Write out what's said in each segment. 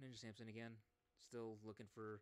Ninja Samson again. Still looking for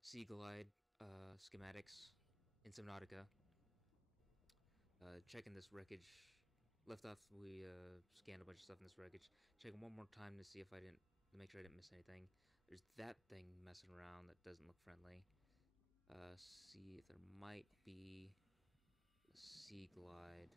Seaglide uh, schematics in Subnautica. Uh, checking this wreckage. Left off, we uh, scanned a bunch of stuff in this wreckage. Checking one more time to see if I didn't, to make sure I didn't miss anything. There's that thing messing around that doesn't look friendly. Uh, see if there might be a Seaglide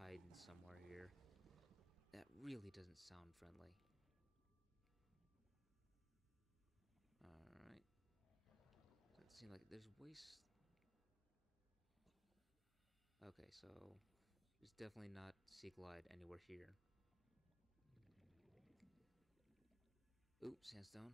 hiding somewhere here. That really doesn't sound friendly. Alright. Doesn't seem like there's waste. Okay, so there's definitely not Seaglide anywhere here. Oops, sandstone.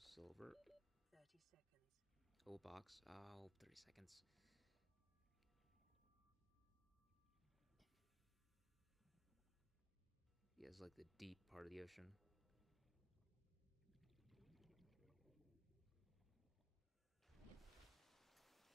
Silver. 30 seconds. Oh, box. Oh, 30 seconds. Yeah, it's like the deep part of the ocean.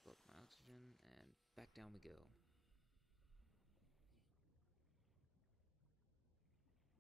Fill up my oxygen, and back down we go.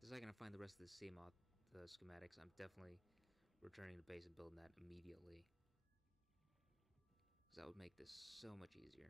Second I find the rest of the Seamoth the schematics, I'm definitely returning to base and building that immediately. Because that would make this so much easier.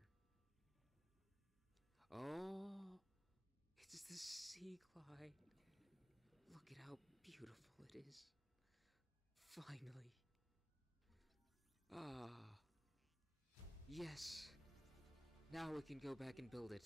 Oh! It's the Sea Glide! Look at how beautiful it is. Finally. Ah. Yes. Now we can go back and build it.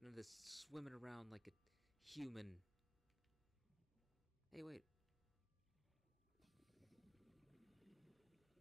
None of this swimming around like a human. Hey, wait.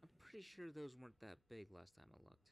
I'm pretty sure those weren't that big last time I looked.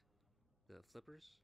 The flippers?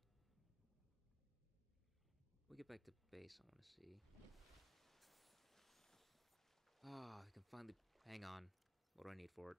We get back to base, I want to see. Ah, I can finally... Hang on. What do I need for it?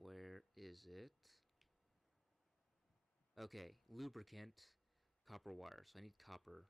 Where is it? Okay, lubricant, copper wire. So I need copper.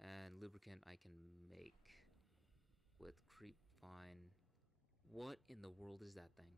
And lubricant I can make with creep vine. What in the world is that thing?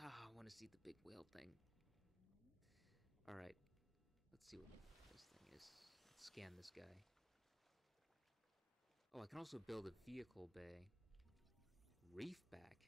Ah, I want to see the big whale thing. Alright, let's see what this thing is. Let's scan this guy. Oh, I can also build a vehicle bay. Reefback.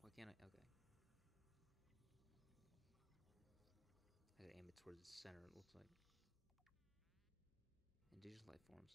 Why can't I? Okay. I gotta aim it towards the center, it looks like. Indigenous life forms.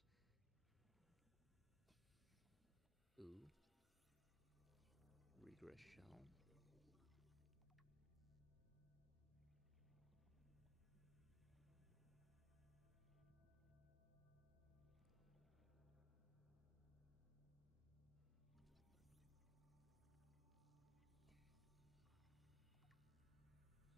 Ooh. Regress shell.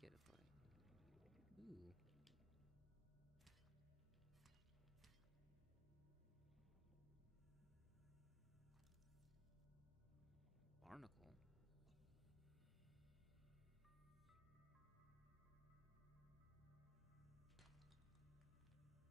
Get if I? Ooh. Barnacle.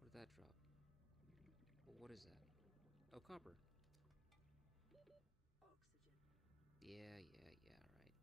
What did that drop? Well, what is that? Oh, copper. Oxygen. Yeah, yeah, yeah, right.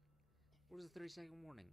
What is the 30 second warning?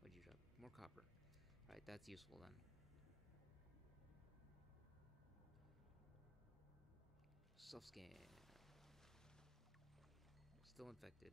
What'd you drop? More copper. Alright, that's useful then. Self scan. Still infected.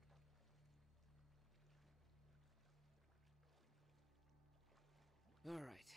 Alright.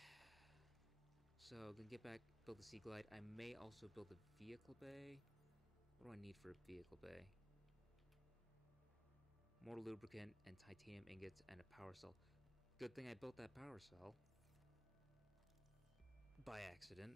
So, then get back, build the Seaglide. I may also build a vehicle bay. What do I need for a vehicle bay? More lubricant and titanium ingots and a power cell. Good thing I built that power cell. By accident.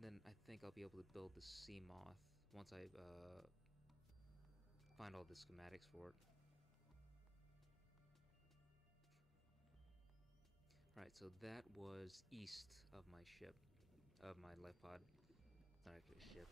Then I think I'll be able to build the Seamoth once I uh, find all the schematics for it. Alright, so that was east of my ship, of my life pod. It's not actually a ship.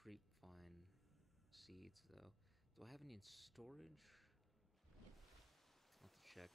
creepvine seeds though. Do I have any in storage? I'll have to check.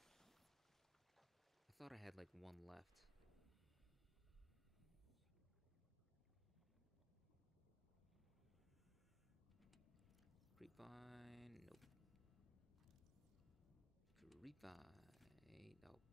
I thought I had like one left. Creepvine, nope. Creepvine, nope.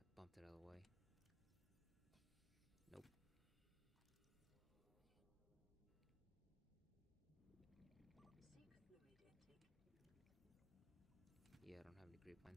I bumped it out of the way. Nope. Seek fluid intake. Yeah, I don't have any creepvine.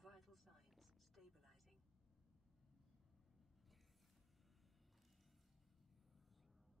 Vital signs stabilizing.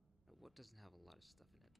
Uh, What doesn't have a lot of stuff in it?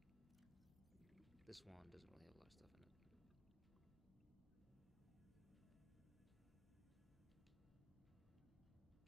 This one doesn't really have a lot of stuff in it.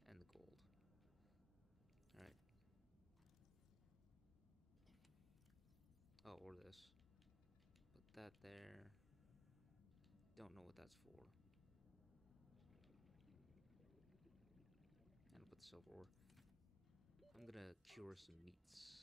And the gold. Alright. Oh, or this. Put that there. Don't know what that's for. And put the silver ore. I'm gonna cure some meats.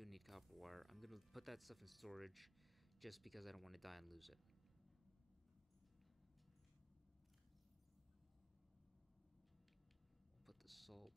Do need copper wire. I'm gonna put that stuff in storage just because I don't want to die and lose it. Put the salt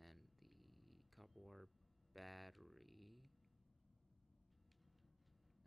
and the copper wire battery.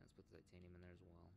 Let's put the titanium in there as well.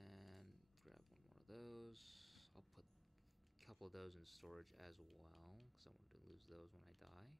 And grab one more of those. I'll put a couple of those in storage as well, because I want to lose those when I die.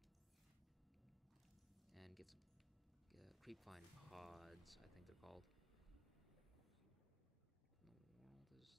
And get some uh, creepvine pods, I think they're called. The world is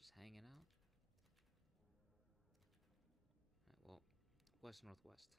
just hanging out. Alright, well, west northwest.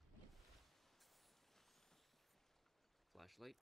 Flashlight.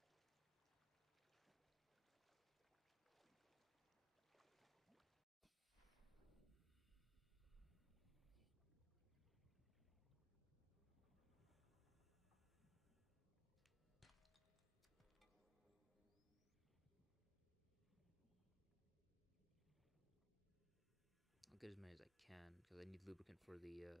Get as many as I can because I need lubricant for the uh,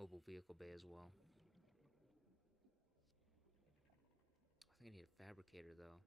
mobile vehicle bay as well. I think I need a fabricator though.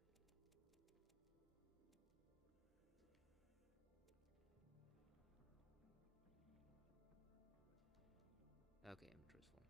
Okay, inventory's full.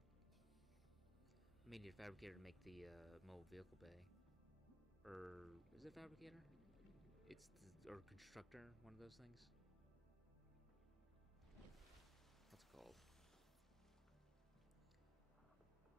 I may need a fabricator to make the uh, mobile vehicle bay. Or is it fabricator? It's the, or constructor, one of those things. Called?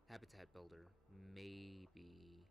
Habitat builder, maybe.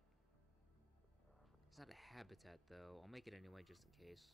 It's not a habitat though. I'll make it anyway just in case.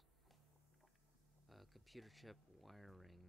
Uh, computer chip wiring.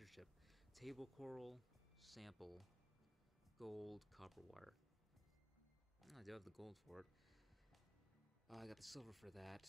Computer chip. Table coral, sample, gold, copper wire. I do have the gold for it. Uh, I got the silver for that.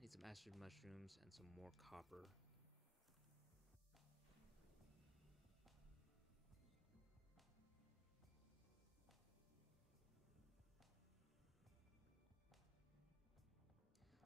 Need some acid mushrooms and some more copper.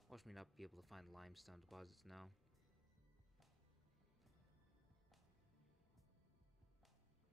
Watch me not be able to find limestone deposits now.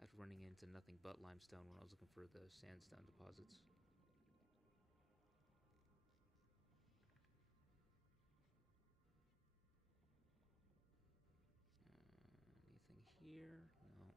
I after running into nothing but limestone when I was looking for the sandstone deposits. Uh, anything here? No.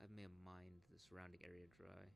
I've made mined the surrounding area dry.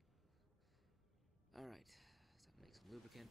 Alright, time to make some. Lubricant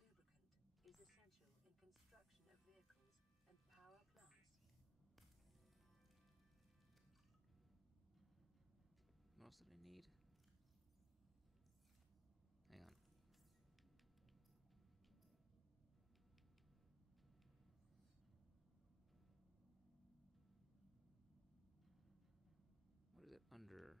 under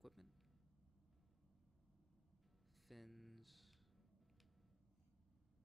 equipment? Fins,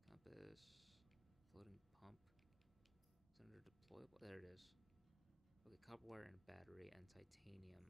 compass, floating pump. It's under deployable. There it is. Okay, copper wire and battery and titanium.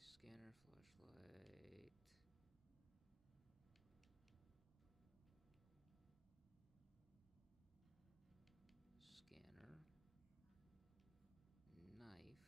Scanner, flashlight. Scanner. Knife.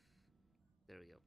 There we go.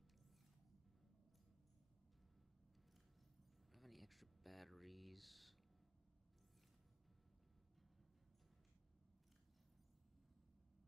I have any extra batteries?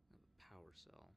I have a power cell.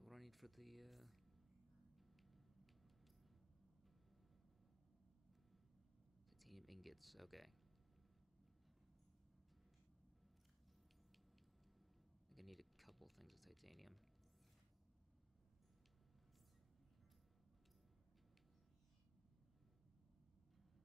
What do I need for the uh ingots? Okay. I I need a couple things of titanium.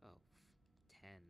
Oh, f- 10.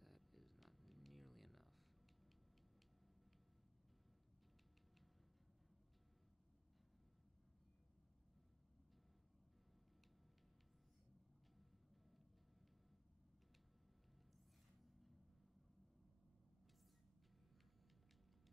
That is not nearly enough.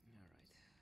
All right.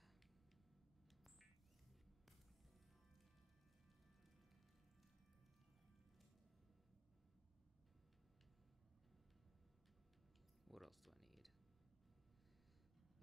What else do I need?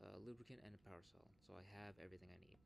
Uh, lubricant and a power cell. So I have everything I need.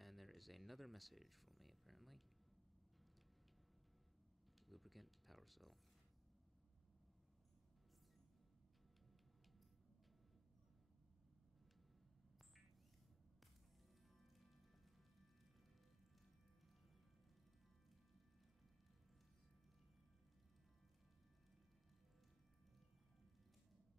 And there is another message for me, apparently. Lubricant, power cell.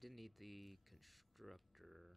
Did need the constructor,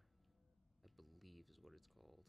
I believe is what it's called.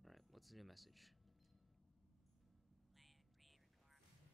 Alright, what's the new message? Land re-reform. Distress call.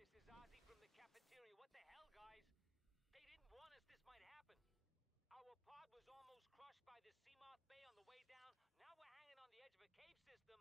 This is Ozzy from the cafeteria. What the hell, guys? They didn't warn us this might happen. Our pod was almost crushed by this Seamoth Bay on the way down. Now we're hanging on the edge of a cave system,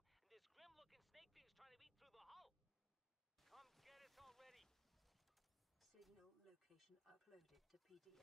information uploaded to PDA.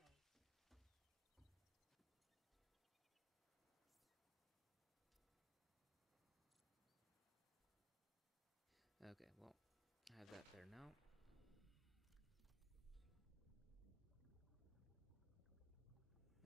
Okay, well, I have that there now.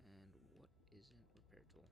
And what isn't repair tool?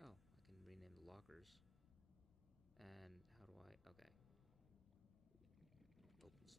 Oh, I can rename the lockers.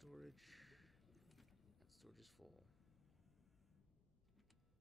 Storage. That storage is full.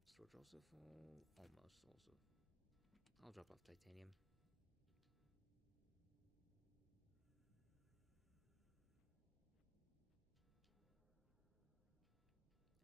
Storage also full. Almost also. I'll drop off titanium.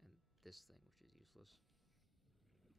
And this thing, which is useless.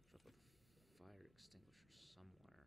Drop a fire extinguisher somewhere.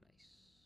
Nice.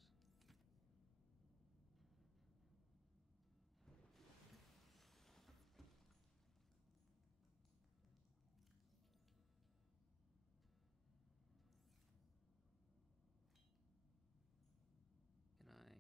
Can I?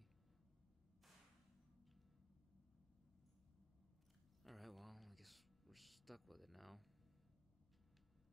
Alright, well, I guess we're stuck with it now.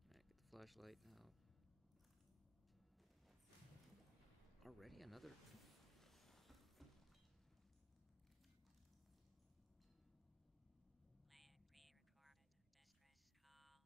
Alright, get the flashlight now. Already another.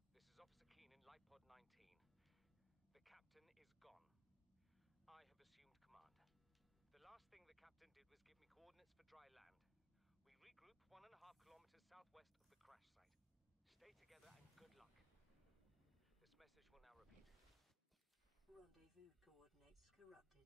This is Officer Keen in Lifepod 19. The captain is gone. I have assumed command. The last thing the captain did was give me coordinates for dry land. We regroup one and a half kilometers southwest of the crash site. Stay together and good luck. This message will now repeat. Rendezvous coordinates corrupted.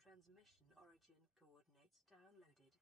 Transmission origin coordinates downloaded.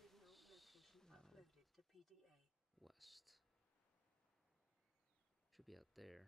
Signal location uh, uploaded to PDA. West. Should be out there.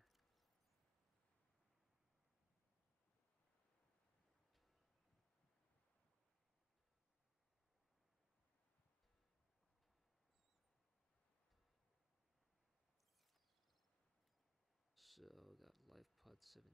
17.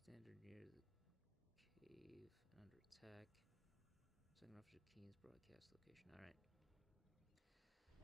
Standard near the cave under attack. Second officer Keen's broadcast location. Alright.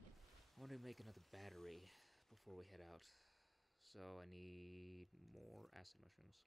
I want to make another battery before we head out. So I need more acid mushrooms.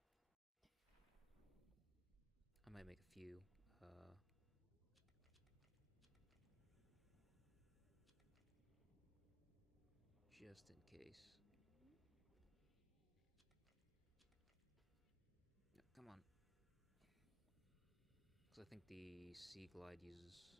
I might make a few. Uh, just in case. No, come on. Because I think the Seaglide uses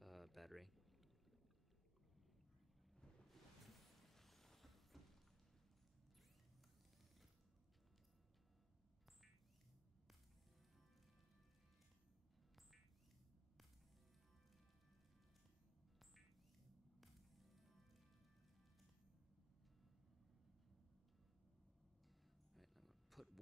uh, battery.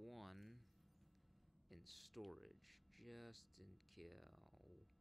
One in storage just in case.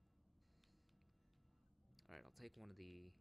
Alright, I'll take one of the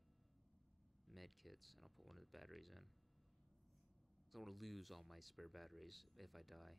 med kits and I'll put one of the batteries in. I don't want to lose all my spare batteries if I die.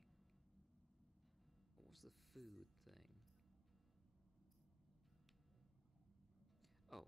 What was the food thing? Oh.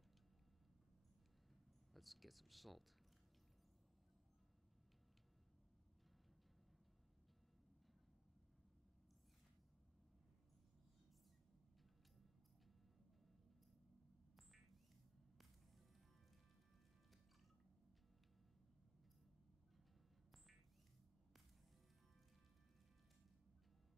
Let's get some salt.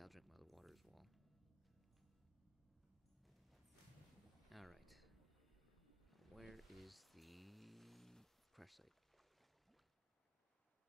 I'll drink my water as well. Alright. Where is the crash site?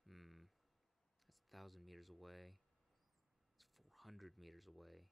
Hmm. That's a thousand meters away. It's 400 meters away.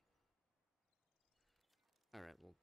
Alright, well,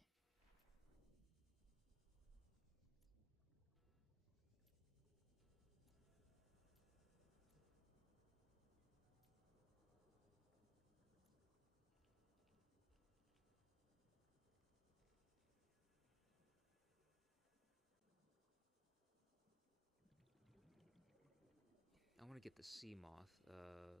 to get the Seamoth uh,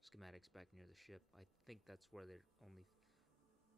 schematics back near the ship. I think that's where they're only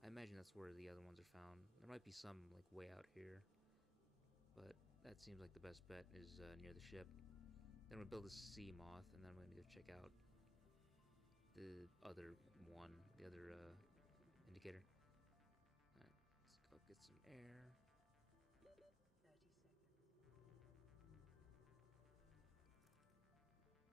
I imagine that's where the other ones are found. There might be some like way out here, but that seems like the best bet is uh, near the ship. Then we'll build a Seamoth, and then I'm gonna go check out the other one, the other uh, indicator. Alright, let's go get some air.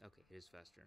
Okay, it is faster.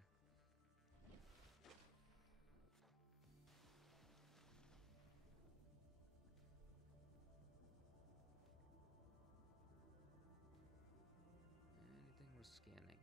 Anything worth scanning?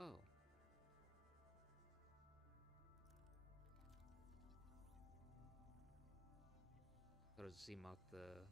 Oh. Thought it was Seamoth uh,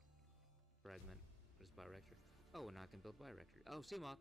fragment. There's Bioreactor. Oh, and I can build Bioreactor. Oh, Seamoth!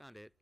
Found it.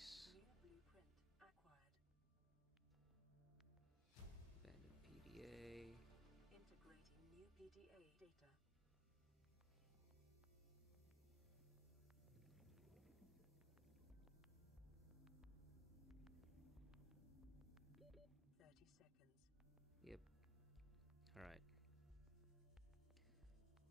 Nice. New blueprint acquired. Abandoned PDA. Integrating new PDA data. Thirty seconds. Yep. Alright.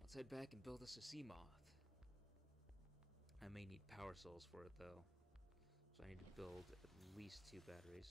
Let's head back and build us a Seamoth. I may need power cells for it though. So I need to build at least two batteries.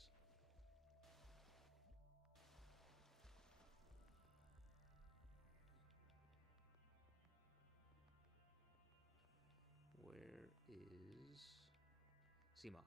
Where is Seamoth?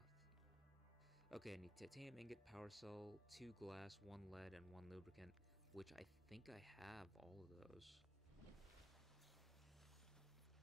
Okay, I need titanium ingot, power cell, two glass, one lead, and one lubricant, which I think I have all of those.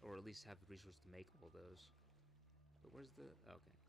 Or at least have the resource to make all those. But where's the... Okay.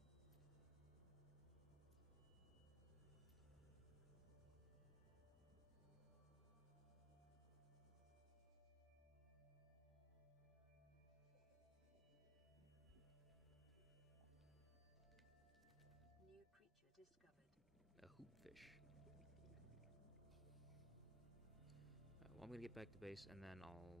Gonna get back to base and then I'll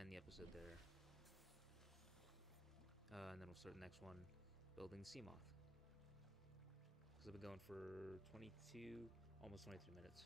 end the episode there. Uh, and then we'll start the next one building Seamoth. Because I've been going for 22, almost 23 minutes.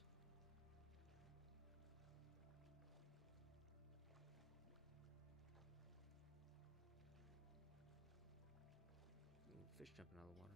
Ooh, fish jumping out of the water.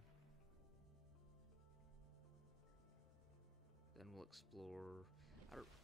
Then we'll explore. I don't.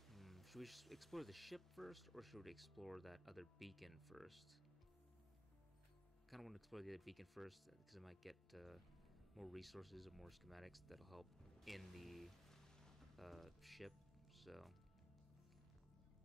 Should we explore the ship first, or should we explore that other beacon first? I Kind of want to explore the other beacon first because I might get uh, more resources and more schematics that'll help in the uh, ship. So,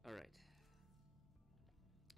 all right.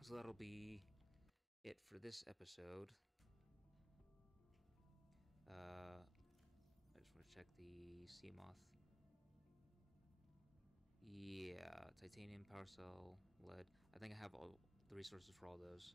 So that'll be it for this episode. Uh, I just want to check the Seamoth. Yeah, titanium, power cell, lead. I think I have all the resources for all those.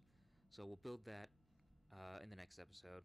So we'll build that uh, in the next episode.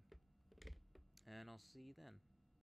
And I'll see you then.